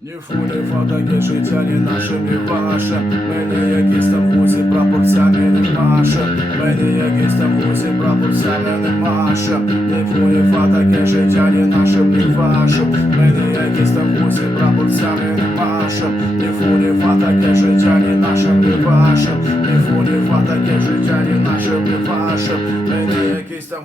Ні фу, ні фа, життя, ні наше, ні ваше. Мені якісь там гусі прапорцями не маше. Мені якісь там гусі прапорцями не маше. Ні фу, ні фа, життя, ні наше, ні ваше. Мені якісь там гусі прапорцями не маше. Ні фу, ні фа, життя, ні наше, ні ваше. Ні фу, ні фа, життя, ні наше, ні ваше. Мені якісь там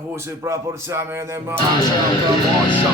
гусі прапорцями не маше. Тому що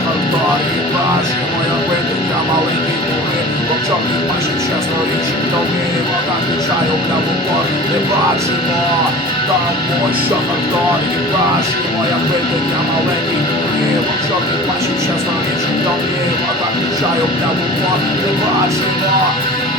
І паші чесно річ, тобі вода включаю для упор не бачимо. Тому що хардорі ваші, моя видання маленький були. Вовчок і паші чесно річ, тобі вода включаю для упор не бачимо.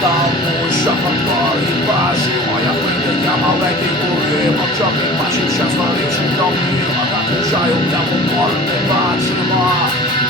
Тому що хардорі ваші, моя видання маленький були. Вовчок і паші чесно річ, тобі вода включаю для упор не бачимо.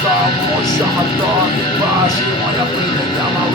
Тому що хардорі ваші, моя видання маленький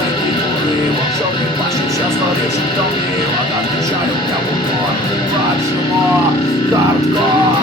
чесно річ, тобі вода включаю для упор не бачимо. Хардкор.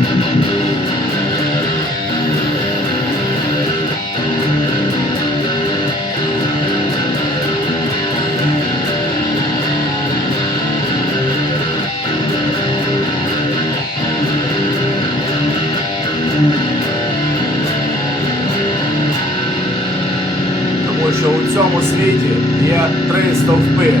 Що у цьому світі є три стовпи: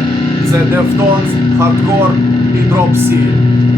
це Дефтонс, хардкор і дропсі.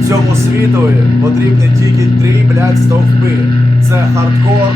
Цьому світові потрібні тільки три блядь, стовпи: це хардкор,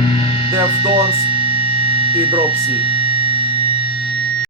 Дефтонс і дропсі.